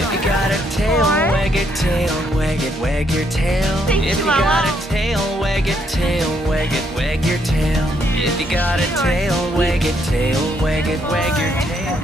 If you got a tail, wag it, tail, wag it, wag your tail. If you got a tail, wag it, tail, wag it, wag your tail. If you got a tail, wag it, tail, wag it, wag your tail.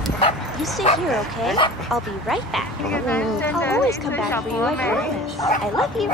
You stay here, okay? I'll be right back. I'll always come back for you, I promise. I love you.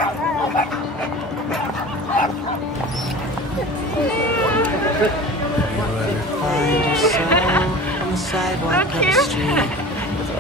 Find yourself on the sidewalk of the street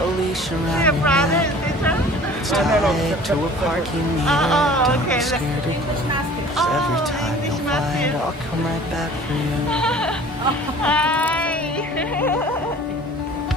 with a leash around. It's tied to a parking meter. Don't be scared to go. 'cause every time you'll find I'll come right back for you.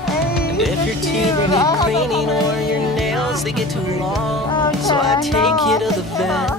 And if your teeth need cleaning or your nails they get too long, so I take you to the vet.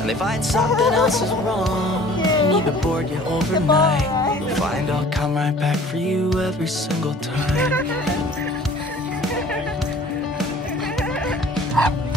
And they find something else is wrong, and even board you overnight. Find I'll come right back for you every single time. Is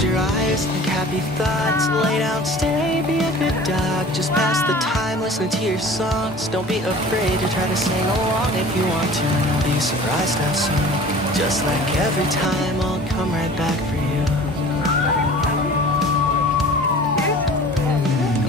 close your eyes, think happy thoughts, lay down, stay, be a good dog. Just pass the time listening to your songs. Don't be afraid to try to sing along if you want to, and you'll be surprised how soon. Just like every time, I'll come right back for you.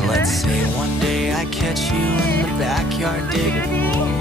Let's say one day I catch you in the backyard digging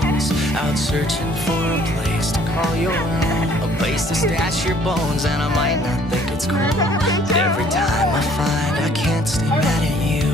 out searching for a place to call your own, a place to stash your bones, and I might not think it's cool, but every time I find I can't stay mad at you.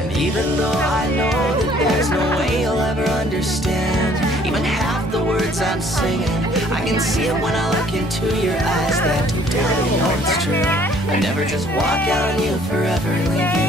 And even though I know that there's no way you'll ever understand even half the words I'm singing, I can see it when I look into your eyes that deep down you know it's true. I never just walk out on you forever and leave you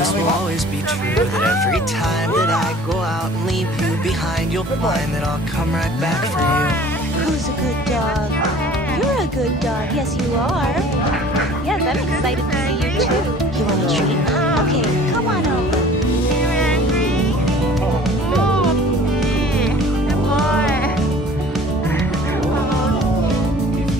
this will always be true that every time that I go out and leave you behind, you'll find that I'll come right back for you. Who's a good dog? You're a good dog. Yes, you are. Yes, I'm excited to see you too. You want a treat? Okay,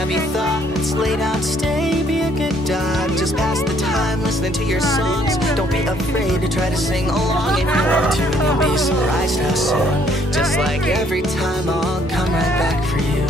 happy thoughts, lay down, stay, be a good dog. Just pass the time listening to your songs. Don't be afraid to try to sing along if you want to. You'll be surprised how soon. Just like every time, I'll come right back for you.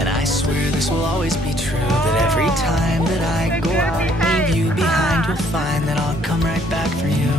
And I swear this will always be true. That every time that I go out leave you behind, you'll find that I'll come right back for you.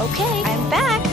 Okay, I'm back.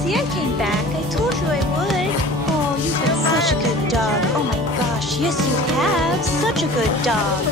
See, I came back. I told you I would. Such a good dog. Oh my gosh, yes, you have. Such a good dog.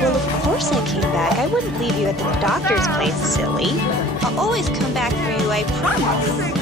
Well, of course I came back. I wouldn't leave you at the doctor's place, silly. I'll always come back for you, I promise.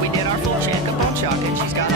We did our full checkup on Chuck, and she's got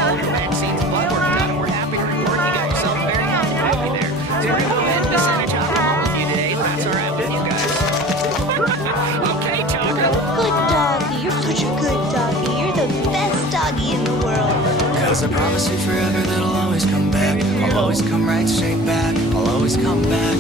promise you forever that I'll always come back. I'll always come right straight back. I'll always come back.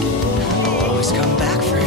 I'll always come back for you.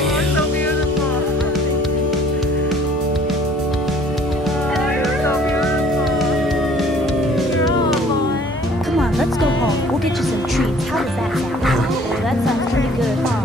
Oh, come on, let's go home. We'll get you some treats. How does that sound? Oh, that sounds pretty good, huh?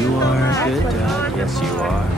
You are a good dog, yes you are.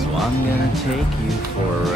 So I'm gonna take you for a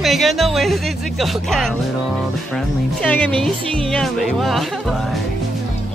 每个人都围着这只狗看 while，it all the friendly 像一个 people 明星一样 they 的哇 walk by.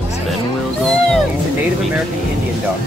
So then we'll go home It's a Native American Indian dog.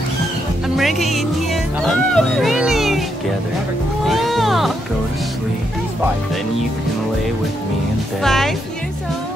American Indian。 and play really? around together. Wow. Go to sleep. These spots five. Then you can lay with me in bed. Five years old.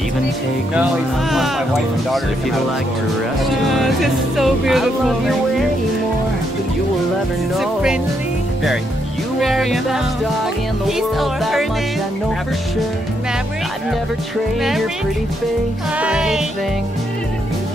Even take No, one he's of my my wife and daughter pillows to if come you'd out of like the to store. rest Oh, your this is so I beautiful. love you Thank way more than you will ever you. know. So friendly. Very. You Very are the best hum. dog in the His or world. her That much name? I know for Maverick. sure. Maverick. I'd never trade Maverick? your pretty face Hi. for anything.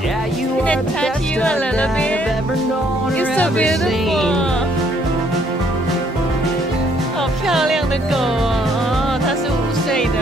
Yeah, you Can I are the touch best you a dog little that bit? I've ever known You're or so ever beautiful. seen. 好漂亮的狗哦！哦，它是五岁的，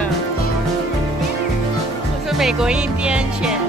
它是美国印第安犬，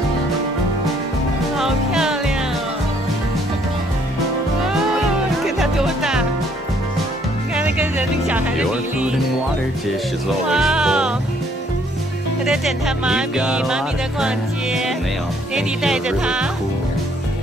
你看那个人那个小孩的 Your 比 food 例， and water dish is always 哇哦 full.！他在等他妈 You've 咪， got a 妈 lot 咪在 of 逛 friends, 街 and，they all 爹 think 地 you're 带着 really 他， cool.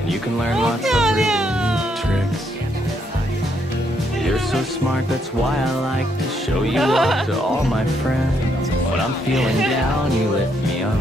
You can learn 好 lots 漂 of 亮 really 哦！ tricks. You're so smart, that's why I like to show you off to all my friends. When I'm feeling down, you lift me up.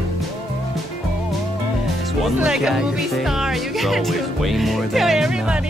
One like a movie star. You gotta always do- way more Tell than everybody.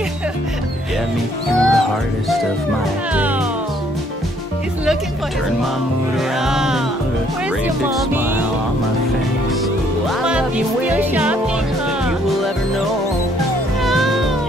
get me through the hardest of my days. He's looking for Turn my mood around and put a Where's great your big mommy? smile on my face. Well, I love you way more shopping, than huh? you will ever know.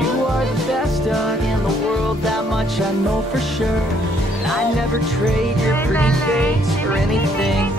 You are the best dog in the world, that much I know for sure. And I'd never trade your pretty face for anything.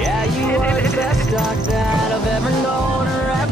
Yeah, you are the best dog that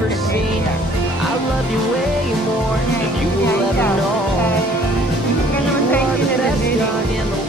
ever seen. I love you way more than you will ever know. You are the best dog in the